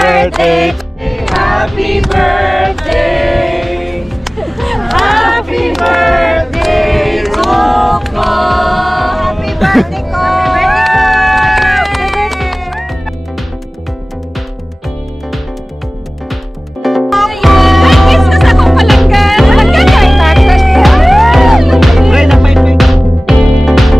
birthday. Happy birthday. Happy birthday, Rocco. Happy birthday